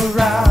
around.